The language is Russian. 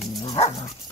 Yeah.